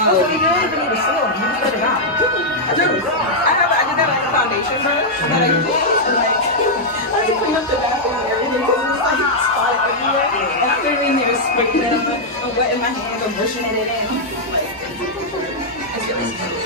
Oh, so you don't even need a serum. You just put it on. I do. I have. I did that like a foundation brush that I used and like I had to clean up the bathroom and everything because it was like spotted everywhere. And I'm literally there spraying it. I'm wetting my hands. I'm brushing it in. Like it's really smooth.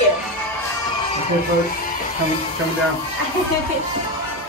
Yeah. Okay, folks, coming, coming down.